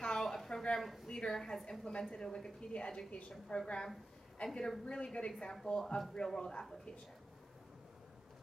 how a program leader has implemented a Wikipedia education program and get a really good example of real world application.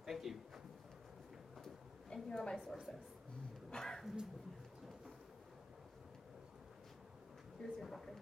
Thank you. And here are my sources. Here's your record.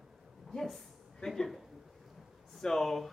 Yes. Thank you. So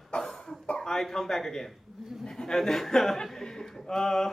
I come back again. and uh,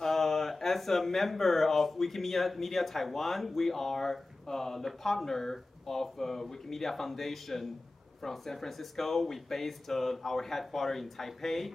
uh, as a member of Wikimedia Media Taiwan, we are the partner of uh, Wikimedia Foundation from San Francisco. We based uh, our headquarters in Taipei.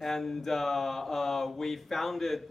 And uh, we founded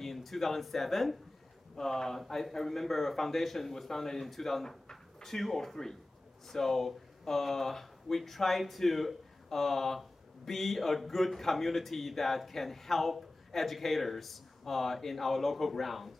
in 2007. I, I remember a foundation was founded in 2002 or 3. So uh, we try to uh, be a good community that can help educators uh, in our local ground.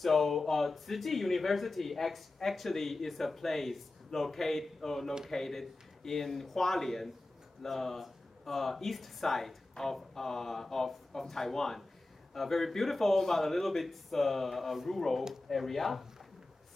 So uh, University actually is a place locate, uh, located in Hualien, the uh, east side of, uh, of, of Taiwan. A very beautiful but a little bit rural area.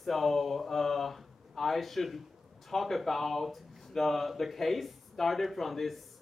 So I should talk about the, the case started from this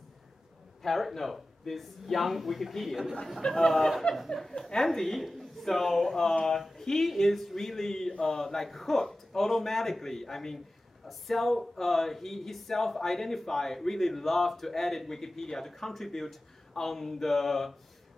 parrot, no, this young Wikipedian, uh, Andy. So uh, he is really uh, like hooked automatically. I mean, self, uh, he, he self-identified, really loved to edit Wikipedia, to contribute on the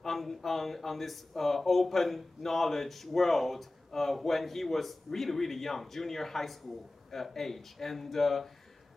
on, on, on this uh, open knowledge world uh, when he was really, really young, junior high school age. And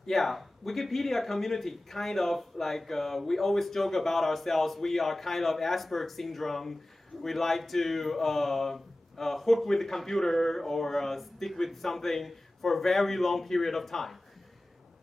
yeah, Wikipedia community kind of like uh, we always joke about ourselves. We are kind of Asperger syndrome. We like to uh, uh, hook with the computer or uh, stick with something for a very long period of time.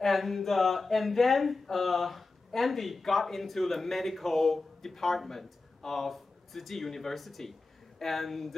And uh, and then uh, Andy got into the medical department of Chi University, and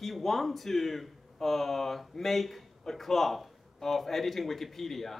he wanted to make a club of editing Wikipedia.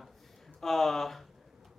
Uh,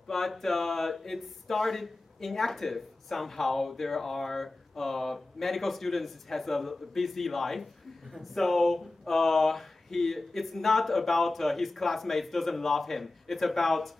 but uh, it started inactive somehow. There are uh, medical students has a busy life, so uh, he it's not about uh, his classmates doesn't love him. It's about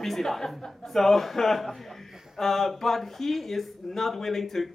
busy life. So, uh, but he is not willing to.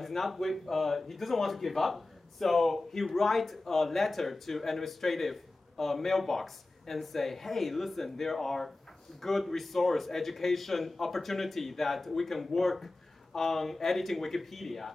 he's not. he doesn't want to give up. So he write a letter to administrative mailbox and say, hey, listen, there are good resource, education opportunity that we can work on editing Wikipedia.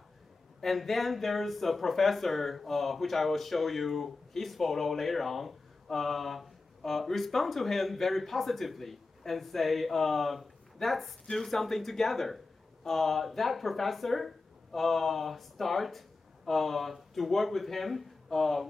And then there's a professor, uh, which I will show you his photo later on, uh, uh, respond to him very positively and say, uh, let's do something together. Uh, that professor uh, start to work with him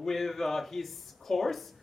with his course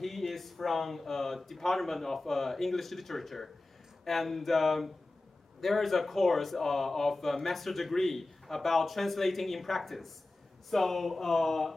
he is from uh, Department of uh, English Literature. And um, there is a course uh, of a master degree about translating in practice. So, uh,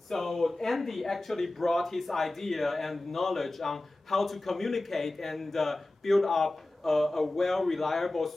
so Andy actually brought his idea and knowledge on how to communicate and uh, build up a, a well reliable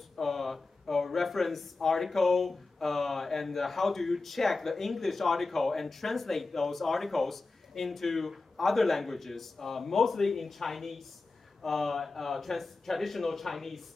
reference article and how do you check the English article and translate those articles into other languages, uh, mostly in Chinese, uh, uh, traditional Chinese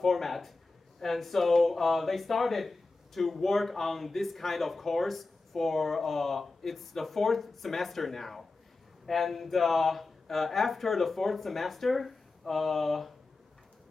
format. And so they started to work on this kind of course for, it's the fourth semester now. And after the fourth semester,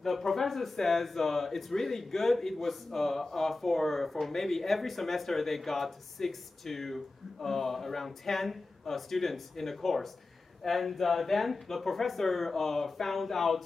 the professor says uh, it's really good. It was uh, uh, for for maybe every semester they got six to around ten uh, students in the course. And uh, then the professor uh, found out,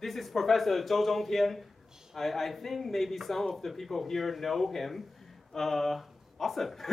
this is Professor Zhou Zhongtian. I, I think maybe some of the people here know him. awesome.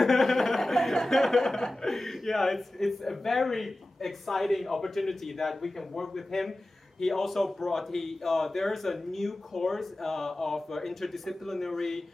yeah, it's, it's a very exciting opportunity that we can work with him He also brought, he, uh, there's a new course uh, of uh, interdisciplinary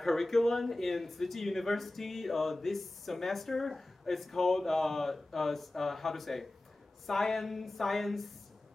curriculum in Tzu Chi University this semester it's called uh, uh, uh, how to say science science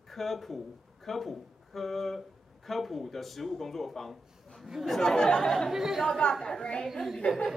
科普科普科科普的食物工作坊。So, Y'all got that, right?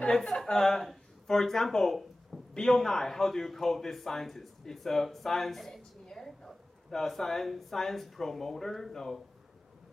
it's uh, for example, Bill Nye, how do you call this scientist? It's a science, An engineer? No. uh, science, science promoter. No.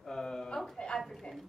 Uh, Okay, advocate.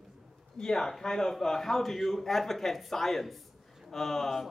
yeah, kind of. Uh, how do you advocate science? Uh,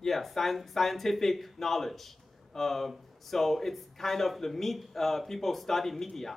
yeah, sci- scientific knowledge. Uh, so it's kind of the meet uh, people study media.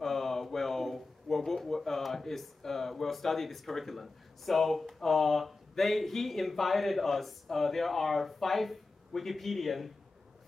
Uh, will will, will uh, is uh, will study this curriculum. So uh, they he invited us. Uh, there are five Wikipedian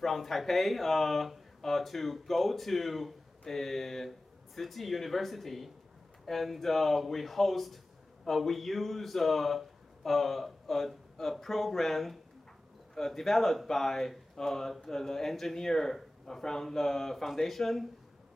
from Taipei uh, to go to uh, Tzu University, and uh, we host. Uh, we use uh, a, program developed by the, the engineer from the foundation,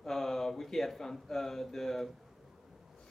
uh, Found, the,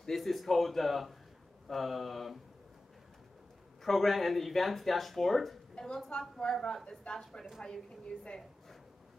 this is called Program and Event Dashboard. And we'll talk more about this dashboard and how you can use it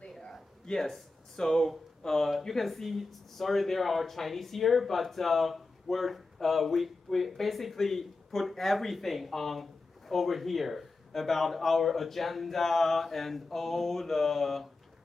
later on. Yes, so uh, you can see, sorry there are Chinese here, but uh, we're, uh, we, we basically put everything on over here about our agenda and all the,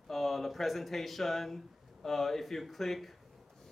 uh, the presentation. Uh, if you click,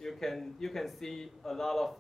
you can, you can see a lot of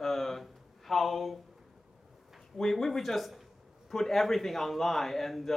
uh, how we, we, we just put everything online and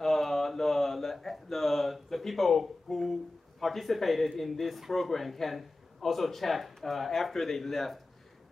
uh, the, the, the, people who participated in this program can also check uh, after they left.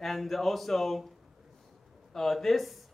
And also, uh, this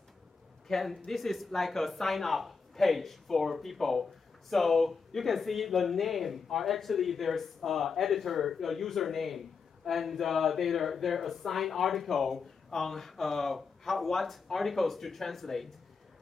can this is like a sign up page for people. So you can see the name are actually there's uh, editor uh, username, and uh, they're they're assigned article on how what articles to translate,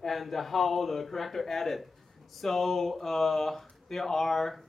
and how the corrector edit. So uh, there are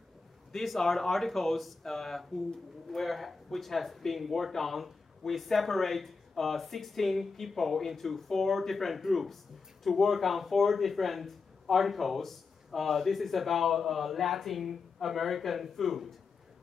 these are the articles uh, who where which has been worked on. We separate uh, 16 people into four different groups to work on four different articles. Uh, this is about uh, Latin American food,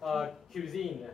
uh, cuisine.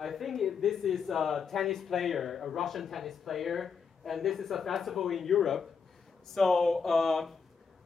I think it, this is a tennis player, a Russian tennis player, and this is a festival in Europe. So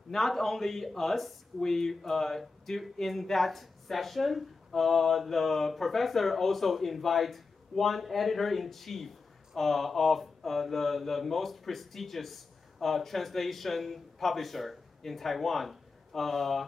not only us, we uh, do in that session, uh, the professor also invite one editor-in-chief uh, of uh, the, the most prestigious uh, translation publisher in Taiwan. Uh,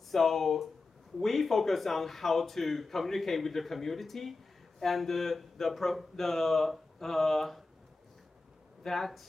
so we focus on how to communicate with the community and the, the, that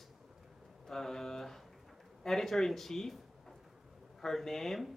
editor-in-chief her name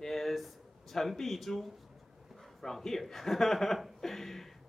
is Chen Bizhu from here.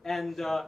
and uh,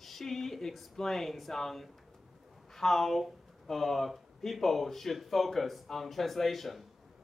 she explains on how uh, people should focus on translation.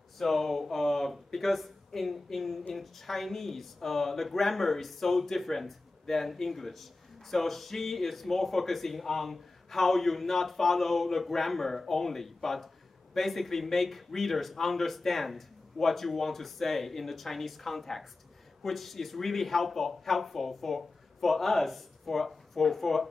So, uh, because in, in, in Chinese, uh, the grammar is so different than English. So she is more focusing on how you not follow the grammar only, but basically make readers understand what you want to say in the Chinese context, which is really helpful helpful for for us for for for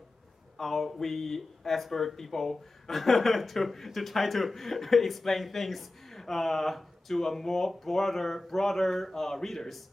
our we expert people to to try to explain things uh, to a more broader broader uh, readers,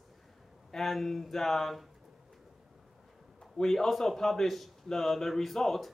and uh, we also publish the the result.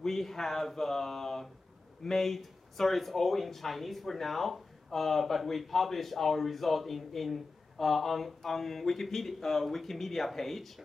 We have uh, made sorry it's all in Chinese for now, uh, but we publish our result in, in uh, on, on Wikipedia, uh, Wikimedia page.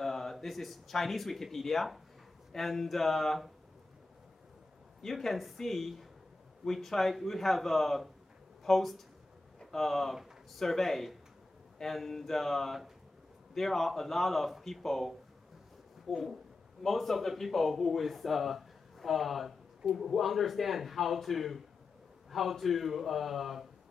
Uh, this is Chinese Wikipedia. And uh, you can see we try, we have a post uh, survey and there are a lot of people who, most of the people who is who, who understand how to how to uh,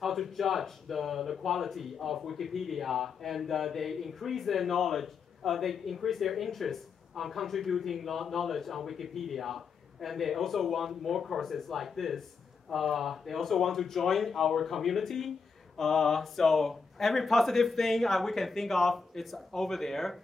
how to judge the, the quality of Wikipedia, and uh, they increase their knowledge, uh, they increase their interest on contributing knowledge on Wikipedia, and they also want more courses like this. Uh, they also want to join our community. Uh, so every positive thing uh, we can think of, it's over there,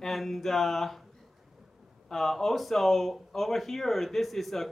and. Also over here, this is an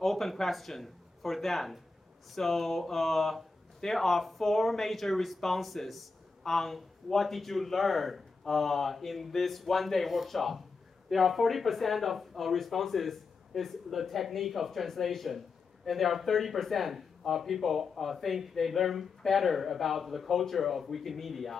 open question for them. So uh, there are four major responses on what did you learn uh, in this one-day workshop. There are 40% of uh, responses is the technique of translation, and there are 30% of people uh, think they learn better about the culture of Wikimedia,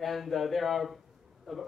and uh, there are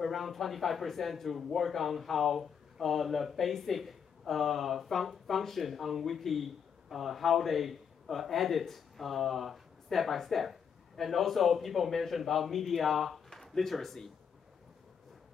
around 25% to work on how uh, the basic uh, fun- function on Wiki, uh, how they uh, edit uh, step by step. And also people mentioned about media literacy.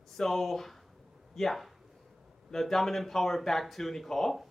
So yeah, the dominant power back to Nicole.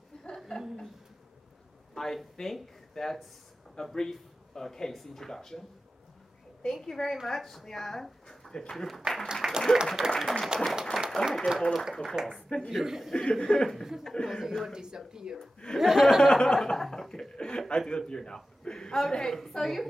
I think that's a brief uh, case introduction. Thank you very much, Leon. Thank you. I get all of the applause. Thank you. Because you disappear. okay, I disappear now. Okay, so you